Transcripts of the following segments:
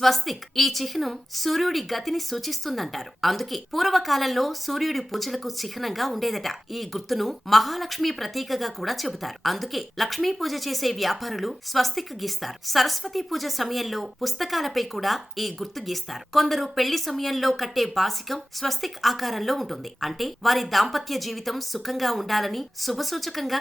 స్వస్తిక్. ఈ చిహ్నం సూర్యుడి గతిని సూచిస్తుందంటారు. అందుకే పూర్వకాలంలో సూర్యుడి పూజలకు చిహ్నంగా ఉండేదట. ఈ గుర్తును మహాలక్ష్మి ప్రతీకగా కూడా చెబుతారు. అందుకే లక్ష్మీ పూజ చేసే వ్యాపారులు స్వస్తిక్ గీస్తారు. సరస్వతి పూజ సమయంలో పుస్తకాలపై కూడా ఈ గుర్తు గీస్తారు. కొందరు పెళ్ళి సమయంలో కట్టే బాసికం స్వస్తిక్ ఆకారంలో ఉంటుంది. అంటే వారి దాంపత్య జీవితం సుఖంగా ఉండాలని శుభసూచకంగా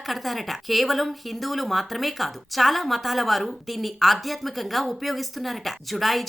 కడతారట. కేవలం హిందువులు మాత్రమే కాదు చాలా మతాల వారు దీన్ని ఆధ్యాత్మికంగా ఉపయోగిస్తున్నారట.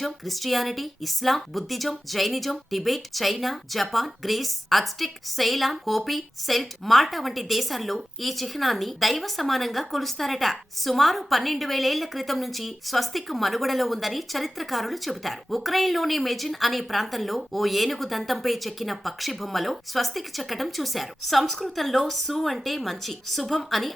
Judaism Christianity Islam Buddhism Jainism Tibet China Japan Greece Aztec Ceylon Hopi Celt Malta వంటి దేశాల్లో ఈ చిహ్నాన్ని దైవ సమానంగా కొలుస్తారట. సుమారు పన్నెండు వేలేళ్ళ క్రితం నుంచి స్వస్తిక్ మనుగడలో ఉందని చరిత్రకారులు చెబుతారు. ఉక్రెయిన్లోని మెజిన్ అనే ప్రాంతంలో ఓ ఏనుగు దంతంపై చెక్కిన పక్షి బొమ్మలో స్వస్తిక్ చెక్కడం చూశారు. సంస్కృతంలో సు అంటే మంచి శుభం అని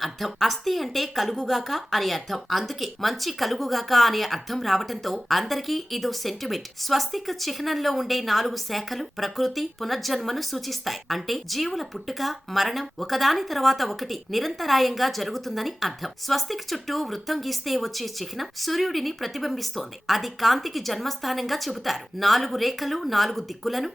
అర్థం. అస్థి అంటే కలుగుగాక అని అర్థం. అందుకే మంచి కలుగుగాక అనే అర్థం రావటంతో అందరికీ ఇదో సెంటిమెంట్ స్వస్తిక్ చిహ్నంలో ఉండే నాలుగు శాఖలు ప్రకృతి పునర్జన్మను సూచిస్తాయి. అంటే జీవుల పుట్టుక మరణం ఒకదాని తర్వాత ఒకటి నిరంతరాయంగా జరుగుతుందని అర్థం. స్వస్తిక్ చుట్టూ వృత్తం గీస్తే వచ్చే చిహ్నం సూర్యుడిని ప్రతిబింబిస్తోంది. అది కాంతికి జన్మస్థానంగా చెబుతారు. నాలుగు రేఖలు నాలుగు దిక్కులను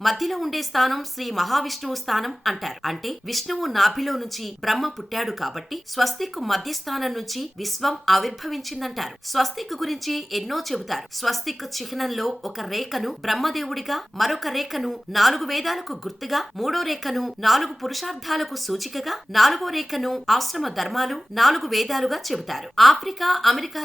మధ్యలో ఉండే స్థానం శ్రీ మహావిష్ణువు స్థానం అంటారు. అంటే విష్ణువు నాభిలో నుంచి బ్రహ్మ పుట్టాడు కాబట్టి స్వస్తిక్ మధ్యస్థానం నుంచి విశ్వం ఆవిర్భవించిందంటారు. స్వస్తిక్ గురించి ఎన్నో చెబుతారు. స్వస్తిక్ చిహ్నంలో ఒక రేఖను బ్రహ్మదేవుడిగా మరొక రేఖను నాలుగు వేదాలకు గుర్తుగా మూడో రేఖను నాలుగు పురుషార్థాలకు సూచికగా నాలుగో రేఖను ఆశ్రమ ధర్మాలు నాలుగు వేదాలుగా చెబుతారు. ఆఫ్రికా అమెరికా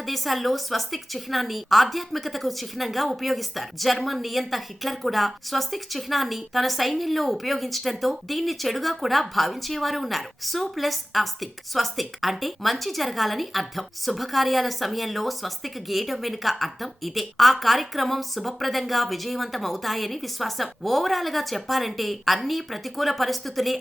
దేశాల్లో స్వస్తిక్ చిహ్నాన్ని ఆధ్యాత్మికతకు చిహ్నంగా ఉపయోగిస్తారు. జర్మన్ నియంత హిట్లర్ కూడా స్వస్తిక్ చిహ్నాన్ని తన సైన్యంలో ఉపయోగించడంతో దీన్ని చెడుగా కూడా భావించేవారు ఉన్నారు. సూ ప్లస్ ఆస్తిక్ స్వస్తిక్ అంటే మంచి జరగాలని అర్థం. శుభకార్యాల సమయంలో స్వస్తిక్ గీయడం వెనుక అర్థం ఇదే. ఆ కార్యక్రమం శుభప్రదంగా విజయవంతం అవుతాయని విశ్వాసం. ఓవరాల్గా చెప్పాలంటే అన్ని ప్రతికూల పరిస్థితులే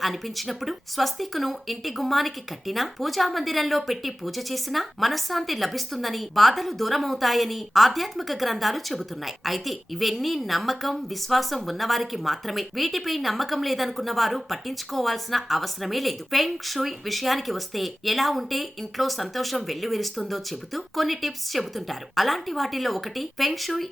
అనిపించినప్పుడు స్వస్తికును ఇంటి గుమ్మానికి కట్టినా పూజా మందిరంలో పెట్టి పూజ చేసినా మనశ్శాంతి లభిస్తుందని బాధలు దూరమవుతాయని ఆధ్యాత్మిక గ్రంథాలు చెబుతున్నాయి. అయితే ఇవన్నీ నమ్మకం విశ్వాసం ఉన్నవారికి మాత్రమే. వీటిపై నమ్మకం లేదనుకున్న వారు పట్టించుకోవాల్సిన అవసరమే లేదు. ఫెంగ్ షుయ్ విషయానికి వస్తే ఎలా ఉంటే ఇంట్లో సంతోషం వెల్లువిరుస్తుందో చెబుతూ కొన్ని టిప్స్ చెబుతుంటారు. అలాంటి వాటిల్లో ఒకటి ఫెంగ్ షుయ్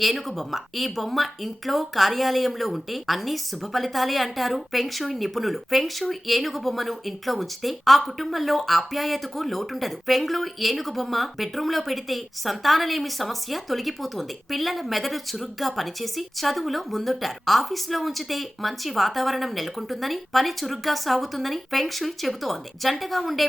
ఏనుగు బొమ్మ. ఈ బొమ్మ ఇంట్లో కార్యాలయంలో ఉంటే అన్ని శుభ ఫలితాలే అంటారు ఫెంగ్ షుయ్ నిపుణులు. ఫెంగ్షుయ్ ఏనుగు బొమ్మను ఇంట్లో ఉంచితే ఆ కుటుంబంలో ఆప్యాయతకు లోటుండదు. ఫెంగ్లో ఏనుగు బొమ్మ బెడ్రూమ్లో పెడితే సంతానలేమి సమస్య తొలగిపోతుంది. పిల్లల మెదడు చురుగ్గా పనిచేసి చదువులో ముందుంటారు. ఆఫీసులో ఉంచితే మంచి వాతావరణం నెలకొంటుందని పని చురుగ్గా సాగుతుందని ఫెంగ్షుయ్ చెబుతోంది. జంటగా ఉండే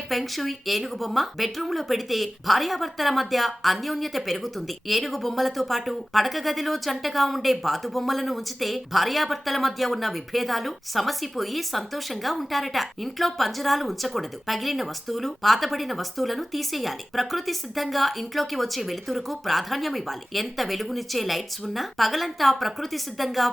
పెంగ్షుయ్ ఏనుగు బొమ్మ బెడ్రూమ్లో పెడితే భార్యాభర్తల మధ్య అన్యోన్యత పెరుగుతుంది. ఏనుగు బొమ్మలతో పాటు పడక గదిలో జంటగా ఉండే బాతుబొమ్మలను ఉంచితే భార్యాభర్తల మధ్య ఉన్న విభేదాలు సమసిపోయి సంతోషంగా ఉంటారట. ఇంట్లో పంజరాలు ఉంచకూడదు. పగిలిన వస్తువులు పాతబడిన వస్తువులను తీసేయాలి. ప్రకృతి సిద్ధంగా ఇంట్లోకి వచ్చే వెలుతురుకు ప్రాధాన్యం ఇవ్వాలి. ఎంత వెలుగునిచ్చే లైట్స్ ఉన్నా పగలంతా ప్రకృతి సిద్ధంగా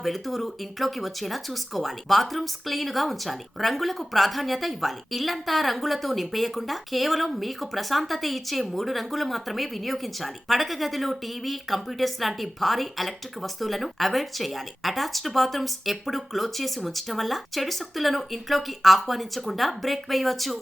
వెలుతురు ఇంట్లోకి వచ్చేలా చూసుకోవాలి. బాత్రూమ్స్ క్లీన్గా ఉంచాలి. రంగులకు ప్రాధాన్యత ఇవ్వాలి. ఇల్లంతా రంగులతో నింపేయకుండా కేవలం మీకు ప్రశాంతత ఇచ్చే మూడు రంగులు మాత్రమే వినియోగించాలి. పడక గదిలో టీవీ కంప్యూటర్స్ లాంటి భారీ ఎలక్ట్రిక్ వస్తువులను అవాయిడ్ చేయాలి. అటాచ్డ్ బాత్రూమ్స్ ఎప్పుడూ క్లోజ్ చేసి ఉంచడం వల్ల చెడు శక్తులను ఇంట్లోకి ఆహ్వానించకుండా బ్రేక్ వేయవచ్చు.